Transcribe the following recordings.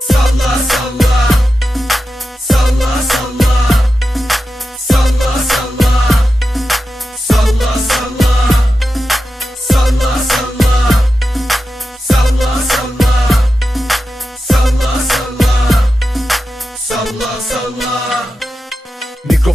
Salla salla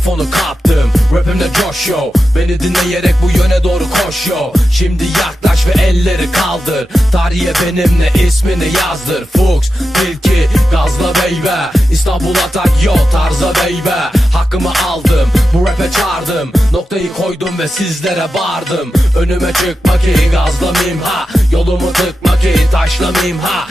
Mikrofonu kaptım. Rapimde coş yo. Beni dinleyerek bu yöne doğru koş yo. Şimdi yaklaş ve elleri kaldır. Tarihe benimle ismini yazdır. Fuchs, Tilki, Gazla Beybe. İstanbul atak yo tarza beybe. Hakkımı aldım bu rap'e çağırdım. Noktayı koydum ve sizlere bağırdım. Önüme çıkma ki gazlamayayım ha. Yolumu tıkma ki taşlamayayım ha.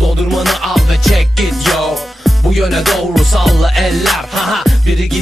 Dondurmanı al ve çek git yo. Bu yöne doğru salla eller Biri gider biri gelir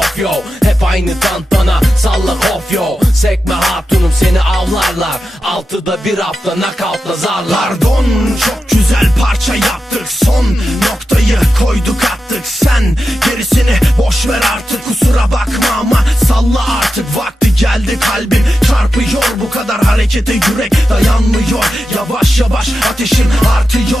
yo. Hep aynı tantana salla kof yo. Sekme hatunum seni avlarlar. Altıda bir hafta knockoutla zarlar. Pardon çok güzel parça yaptık. Son noktayı koyduk attık. Sen gerisini boş ver artık. Kusura bakma ama salla artık. Vakti geldi kalbim çarpıyor. Bu kadar harekete yürek dayanmıyor. Yavaş yavaş ateşim artıyor.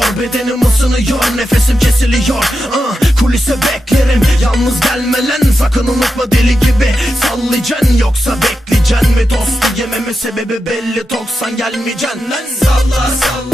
Bedenim ısınıyor nefesim kesiliyor. Ah, Kulise beklerim yalnız gelme lan Sakın unutma deli gibi. Sallayacaksın Yoksa bekleyeceksin ve tostu yememin sebebi belli. Toksan gelmeyeceksin lan. Salla Salla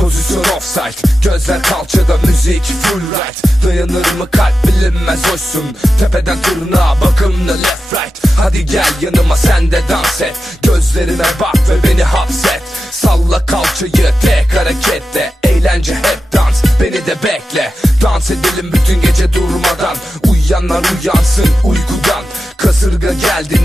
Pozisyon offside Gözler kalçada müzik full right. Dayanır mı kalp bilinmez hoşsun Tepeden tırnağa bakımlı left right. Hadi gel yanıma sen de dans et. Gözlerime bak ve beni hapset. Salla kalçayı tek hareketle. Eğlence hep dans beni de bekle. Dans edelim bütün gece durmadan. Uyuyanlar uyansın uykudan Kasırga geldi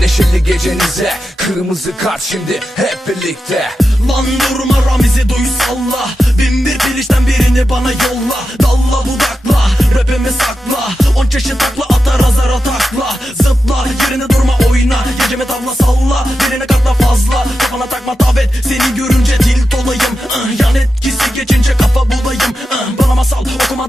neşeli gecenize. Kırmızı kart şimdi hep birlikte. Lan durma Ramiz'i duy salla. Bin bir bilişten birini bana yolla. Dalla budakla rapimi sakla. On çeşit takla atar azara takla Zıpla yerinde durma oyna. Geceme tavla salla. Birine katla fazla. Kafana takma tabet Seni görünce tilt olayım Yan etkisi geçince kafa bulayım. Bana masal okuma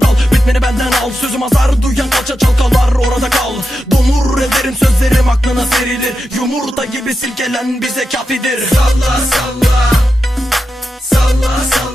dal Sözüm azar duyan kalça çalkalar orada kal. Domur ederim sözlerim aklına serilir. Yumurta gibi silkelen bize kafidir. Salla salla. Salla salla